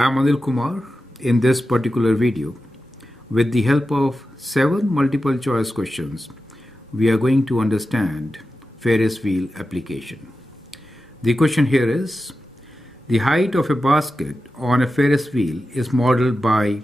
I'm Anil Kumar. In this particular video, with the help of seven multiple choice questions, we are going to understand Ferris wheel application. The question here is, the height of a basket on a Ferris wheel is modeled by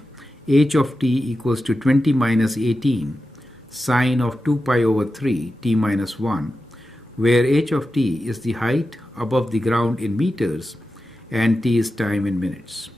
h of t equals to 20 minus 18 sine of 2 pi over 3 t minus 1 where h of t is the height above the ground in meters and t is time in minutes.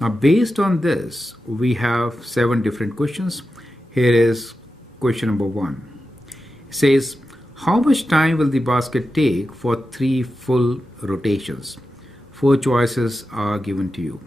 Now based on this, we have seven different questions. Here is question number one. It says, how much time will the basket take for three full rotations? Four choices are given to you.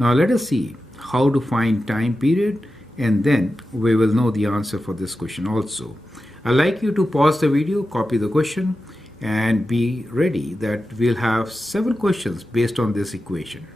Now let us see how to find time period and then we will know the answer for this question also. I'd like you to pause the video, copy the question and be ready that we'll have several questions based on this equation.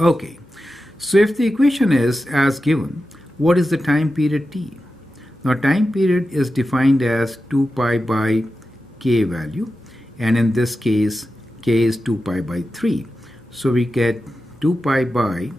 Okay, so if the equation is as given, what is the time period t? Now time period is defined as 2 pi by k value and in this case k is 2 pi by 3. So we get 2 pi by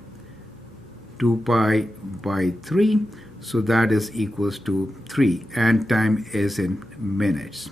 2 pi by 3 so that is equals to 3 and time is in minutes.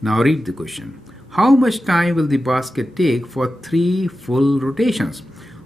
Now read the question. How much time will the basket take for three full rotations?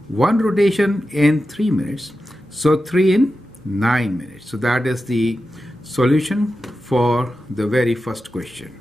One rotation in 3 minutes so 3 in 9 minutes. So that is the solution for the very first question.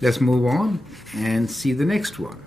Let's move on and see the next one.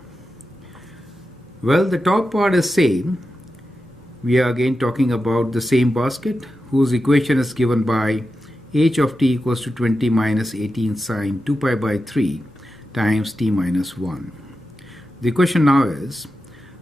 Well the top part is same. We are again talking about the same basket whose equation is given by h of t equals to 20 minus 18 sine 2 pi by 3 times t minus 1 the question now is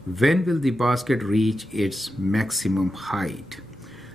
when will the basket reach its maximum height?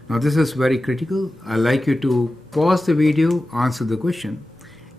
Now this is very critical. i like you to pause the video, answer the question,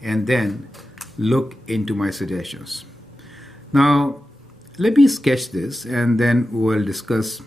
and then look into my suggestions. Now let me sketch this and then we'll discuss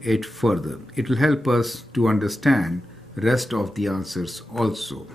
it further. It will help us to understand rest of the answers also.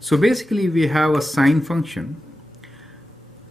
So basically we have a sine function.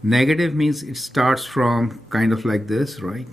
Negative means it starts from kind of like this, right?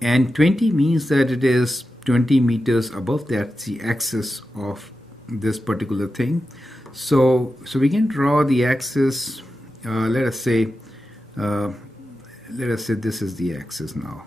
And 20 means that it is 20 meters above that the axis of this particular thing. So so we can draw the axis uh, let us say uh, let us say this is the axis now.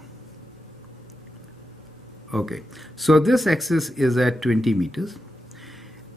Okay so this axis is at 20 meters.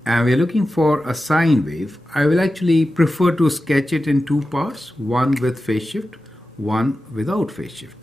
And we're looking for a sine wave. I will actually prefer to sketch it in two parts one with phase shift one without phase shift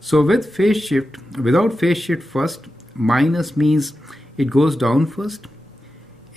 so with phase shift, without phase shift first, minus means it goes down first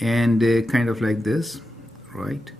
and uh, kind of like this, right?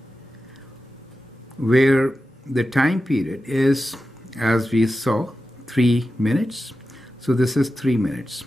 Where the time period is, as we saw, 3 minutes. So this is 3 minutes.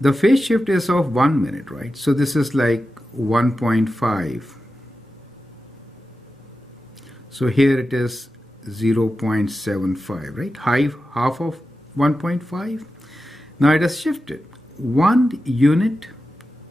The phase shift is of 1 minute, right? So this is like 1.5. So here it is 0.75, right? Half, half of 1.5. Now it has shifted one unit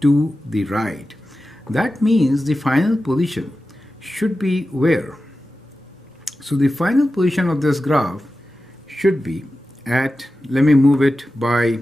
to the right. That means the final position should be where? So the final position of this graph should be at, let me move it by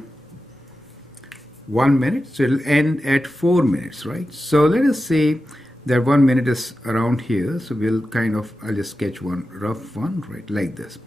one minute. So it'll end at four minutes, right? So let us say that one minute is around here so we'll kind of I'll just sketch one rough one right like this.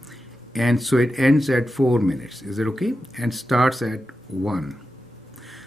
And so it ends at four minutes. Is it okay? And starts at one.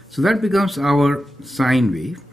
So that becomes our sine wave.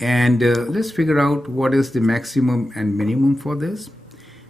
And uh, let's figure out what is the maximum and minimum for this.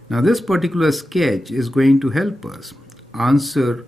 Now this particular sketch is going to help us answer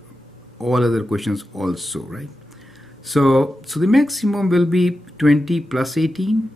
all other questions also right? So so the maximum will be 20 plus 18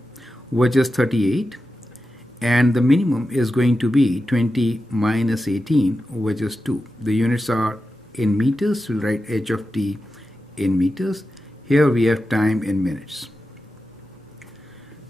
which is 38 and the minimum is going to be 20 minus 18 which is 2 the units are in meters we'll write h of t in meters. Here we have time in minutes.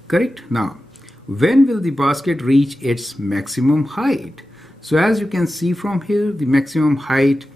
Correct? Now when will the basket reach its maximum height? So as you can see from here the maximum height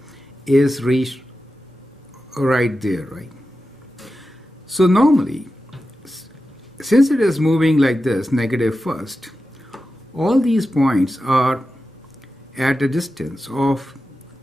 is reached right there right? So normally since it is moving like this, negative first, all these points are at a distance of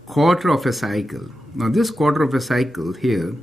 quarter of a cycle, Now this quarter of a cycle here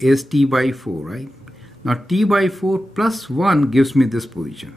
is t by 4, right? Now t by 4 plus 1 gives me this position.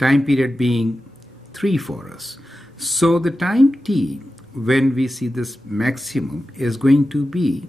Time period being 3 for us. So the time t when we see this maximum is going to be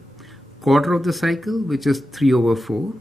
quarter of the cycle which is 3 over 4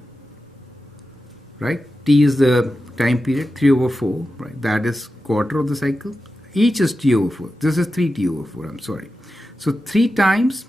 right? T is the time period 3 over 4 right? That is quarter of the cycle. Each is t over 4 this is 3 t over 4 I'm sorry. So 3 times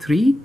3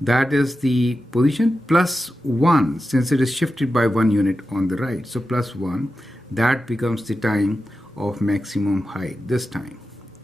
that is the position plus 1 since it is shifted by 1 unit on the right. So plus 1 that becomes the time of maximum height this time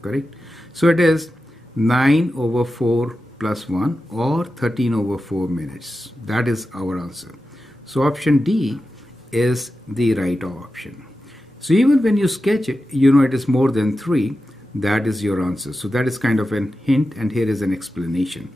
correct? So it is 9 over 4 plus 1 or 13 over 4 minutes. That is our answer so option D is the right option so even when you sketch it you know it is more than 3 that is your answer so that is kind of a hint and here is an explanation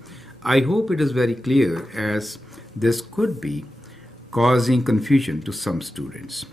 I hope it is very clear as this could be causing confusion to some students.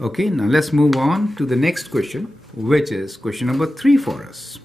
Okay, now let's move on to the next question, which is question number three for us.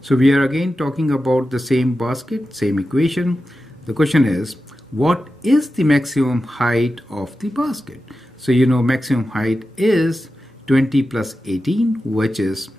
So we are again talking about the same basket, same equation. The question is, what is the maximum height of the basket? So you know maximum height is 20 plus 18, which is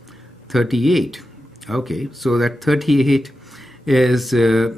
38. Okay, so that 38 is uh,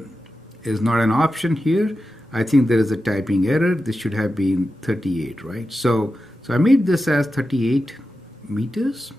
is not an option here. I think there is a typing error. This should have been 38, right? So, so I made this as 38 meters.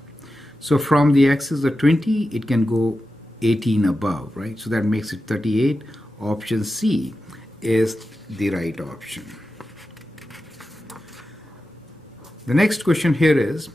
So from the axis of 20, it can go 18 above, right? So that makes it 38. Option C is the right option. The next question here is,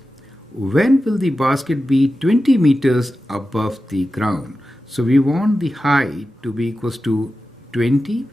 when will the basket be 20 meters above the ground? So we want the height to be equals to 20.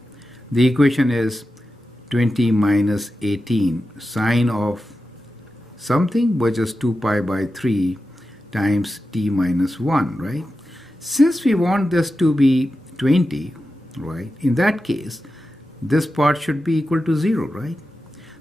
The equation is 20 minus 18 sine of something which is 2 pi by 3 times t minus 1, right? Since we want this to be 20, right, in that case, this part should be equal to 0, right?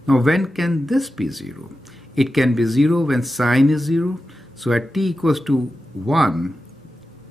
Now when can this be 0? It can be 0 when sine is 0. So at t equals to 1,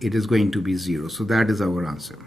it is going to be 0. So that is our answer.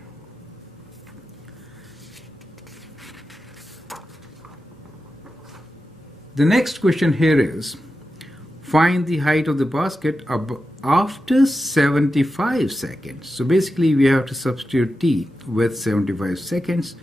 The next question here is find the height of the basket after 75 seconds. So basically we have to substitute t with 75 seconds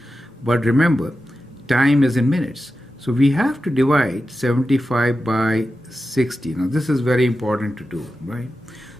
but remember time is in minutes. So we have to divide 75 by 60. Now this is very important to do, right?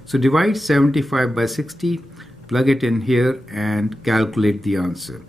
So divide 75 by 60, plug it in here and calculate the answer.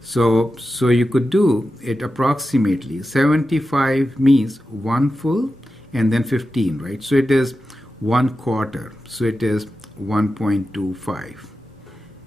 So, so you could do it approximately. 75 means one full and then 15, right? So it is one quarter. So it is 1.25.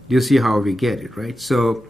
Do you see how we get it, right? So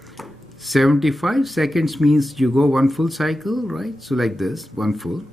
75 seconds means you go one full cycle, right? So like this, one full,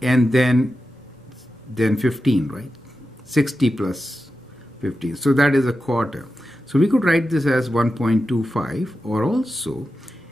and then then 15, right? 60 plus 15. So that is a quarter. So we could write this as 1.25 or also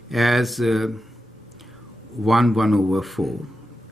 as uh, 1 1 over 4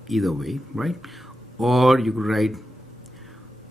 either way, right? Or you could write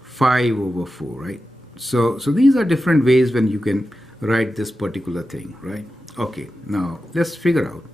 5 over 4, right? So, so these are different ways when you can write this particular thing, right? Okay, now let's figure out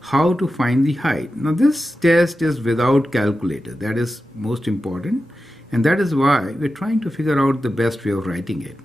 how to find the height. Now this test is without calculator. That is most important. And that is why we're trying to figure out the best way of writing it.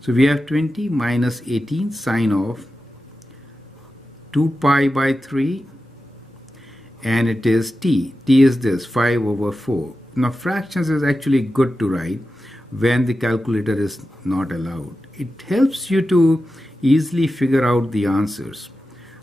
So we have 20 minus 18 sine of 2 pi by 3 and it is t. t is this 5 over 4. Now fractions is actually good to write when the calculator is not allowed. It helps you to easily figure out the answers.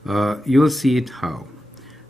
Uh, you'll see it how.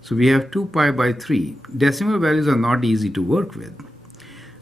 So we have 2 pi by 3. Decimal values are not easy to work with.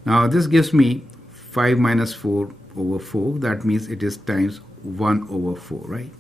Now this gives me 5 minus 4 over 4. That means it is times 1 over 4, right?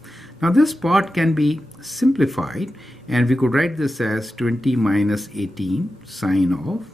Now this part can be simplified and we could write this as 20 minus 18 sine of.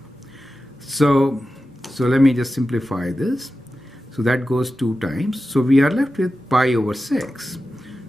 So, so let me just simplify this. So that goes 2 times. So we are left with pi over 6.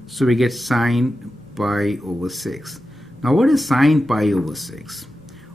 So we get sine pi over 6. Now what is sine pi over 6?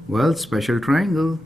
Well, special triangle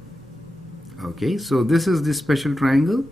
okay so this is the special triangle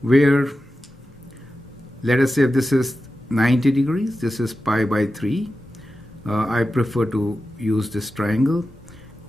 where let us say this is 90 degrees. This is pi by 3. Uh, I prefer to use this triangle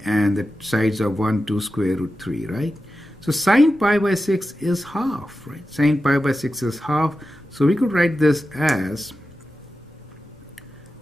and the sides are 1, 2 square root 3, right? So sine pi by 6 is half, right? Sine pi by 6 is half. So we could write this as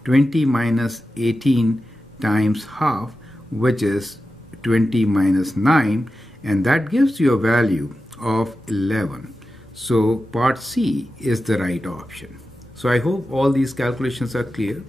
20 minus 18 times half, which is 20 minus 9, and that gives you a value of 11. So part C is the right option. So I hope all these calculations are clear.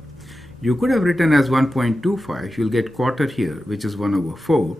You could have written as 1.25, you'll get quarter here, which is 1 over 4,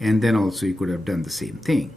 and then also you could have done the same thing.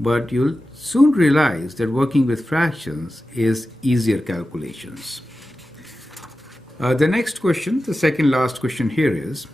But you'll soon realize that working with fractions is easier calculations. Uh, the next question, the second last question here is,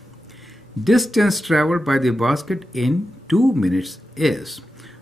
distance traveled by the basket in 2 minutes is.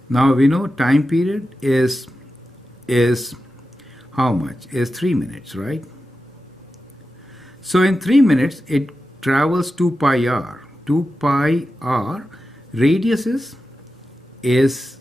Now we know time period is, is how much? Is 3 minutes, right? So in 3 minutes, it travels 2 pi r. 2 pi r radius is, is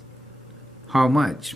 how much?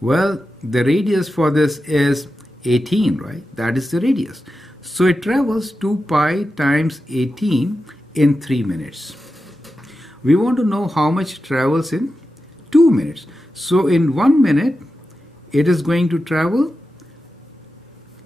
Well, the radius for this is 18, right? That is the radius. So it travels 2 pi times 18 in 3 minutes. We want to know how much travels in 2 minutes. So in 1 minute, it is going to travel,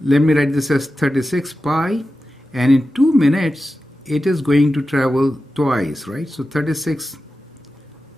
let me write this as 36 pi and in 2 minutes it is going to travel twice right so 36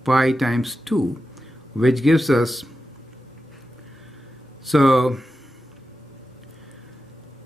pi times 2 which gives us so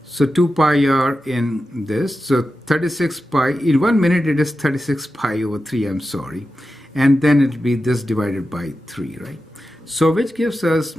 so 2 pi r in this so 36 pi in 1 minute it is 36 pi over 3 I'm sorry and then it will be this divided by 3 right so which gives us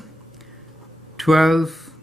12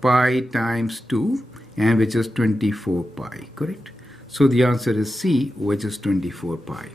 pi times 2 and which is 24 pi, correct? So the answer is C, which is 24 pi.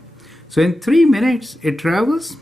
So in 3 minutes, it travels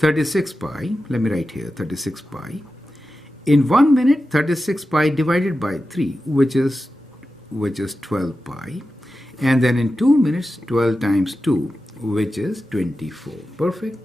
36 pi. Let me write here 36 pi. In 1 minute, 36 pi divided by 3, which is which is 12 pi. And then in 2 minutes, 12 times 2, which is 24. Perfect.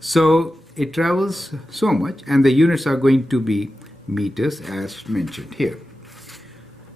So it travels so much, and the units are going to be meters as mentioned here.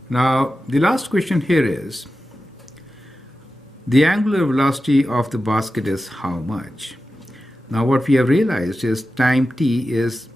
Now, the last question here is, the angular velocity of the basket is how much? Now, what we have realized is time t is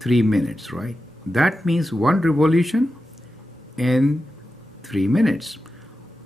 3 minutes, right? That means one revolution in 3 minutes.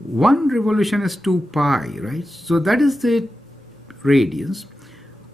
One revolution is 2 pi, right? So that is the radians.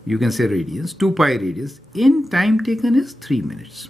You can say radians, 2 pi radians In time taken is 3 minutes.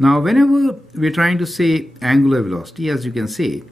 Now, whenever we're trying to say angular velocity, as you can see,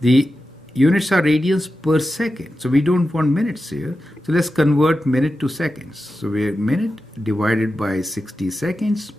the units are radians per second. So we don't want minutes here. So let's convert minute to seconds. So we're minute divided by 60 seconds.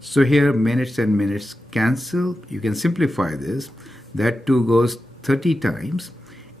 So here minutes and minutes cancel. You can simplify this. That 2 goes 30 times.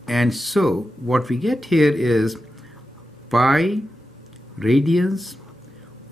And so what we get here is pi radians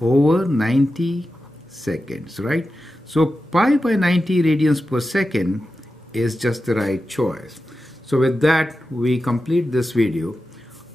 over 90 seconds, right? So pi by 90 radians per second is just the right choice. So with that, we complete this video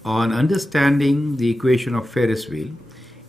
on understanding the equation of Ferris wheel.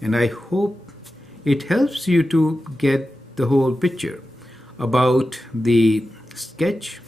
And I hope it helps you to get the whole picture about the sketch,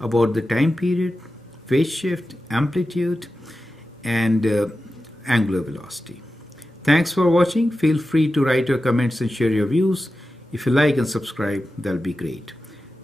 about the time period, phase shift, amplitude, and uh, angular velocity. Thanks for watching. Feel free to write your comments and share your views. If you like and subscribe, that'll be great.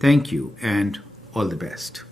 Thank you and all the best.